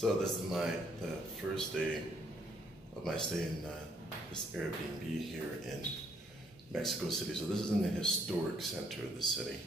So this is my the first day of my stay in uh, this Airbnb here in Mexico City. So this is in the historic center of the city,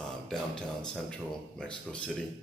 um, downtown central Mexico City,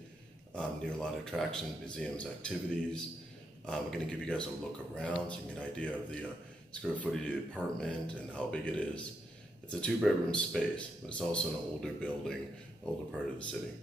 um, near a lot of attractions, museums, activities. Um, I'm going to give you guys a look around so you can get an idea of the uh, square footage of the apartment and how big it is. It's a two bedroom space, but it's also an older building, older part of the city.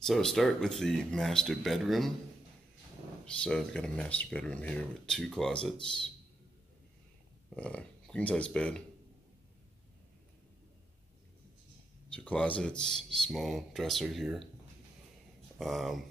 So start with the master bedroom. So I've got a master bedroom here with two closets, uh, queen size bed, two closets, small dresser here. Um,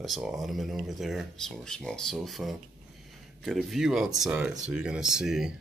nice little ottoman over there, some small sofa. Got a view outside, so you're gonna see.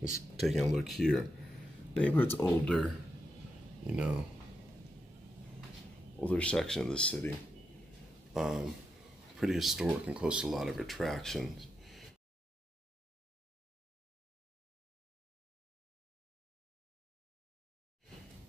Just taking a look here. Neighborhood's older, you know, older section of the city. Um, pretty historic and close to a lot of attractions.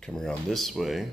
Come around this way,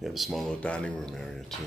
you have a small little dining room area too.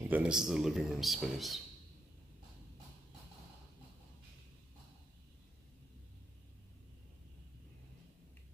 And then this is the living room space.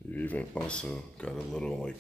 You even also got a little like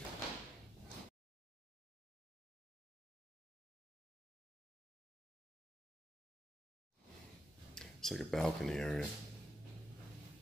It's like a balcony area.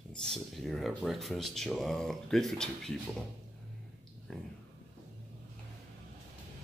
And sit here, have breakfast, chill out. Great for two people.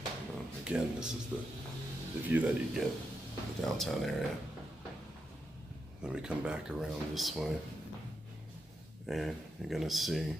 Um, again, this is the, the view that you get the downtown area. Then we come back around this way, and you're gonna see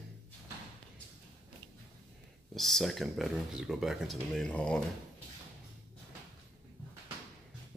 the second bedroom because we go back into the main hallway.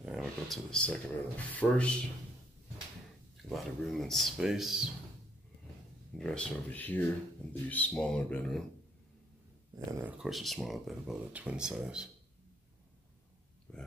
And we'll go to the second bedroom first. A lot of room and space. Dresser over here in the smaller bedroom. And of course a smaller bed, about a twin size. Yeah.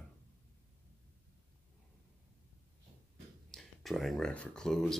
Drying rack for clothes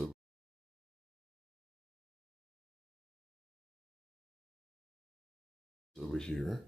over here.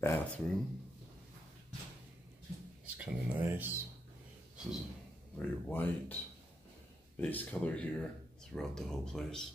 Bathroom. It's kind of nice. This is a very white base color here throughout the whole place.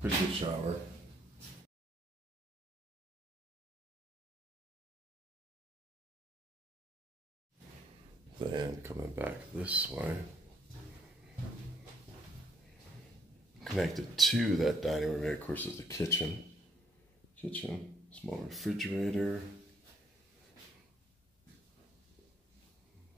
Pretty good shower. Then coming back this way. Connected to that dining room, of course, is the kitchen kitchen, small refrigerator,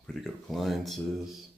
pretty good appliances,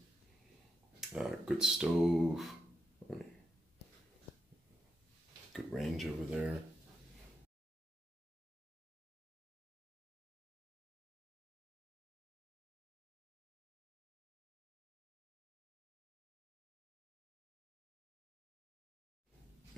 uh, good stove, good range over there.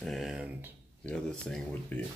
And the other thing would be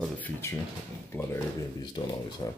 other feature a lot of Airbnbs don't always have.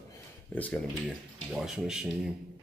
It's going to be washing machine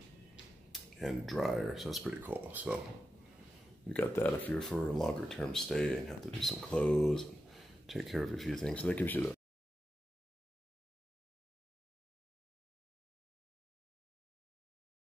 and dryer, so that's pretty cool. So you got that if you're for a longer term stay and have to do some clothes take care of a few things. So that gives you the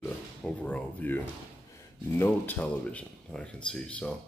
the overall view. No television I can see, so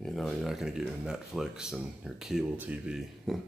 you know you're not going to get your Netflix and your cable TV.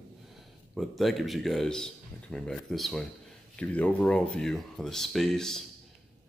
But that gives you guys, coming back this way, give you the overall view of the space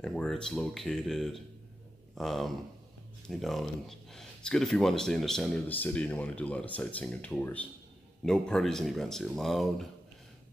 and where it's located. Um, you know, and it's good if you want to stay in the center of the city and you want to do a lot of sightseeing and tours. No parties and events allowed.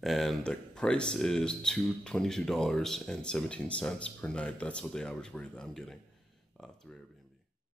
And the price is $22.17 per night. That's what the average rate that I'm getting uh, through Airbnb.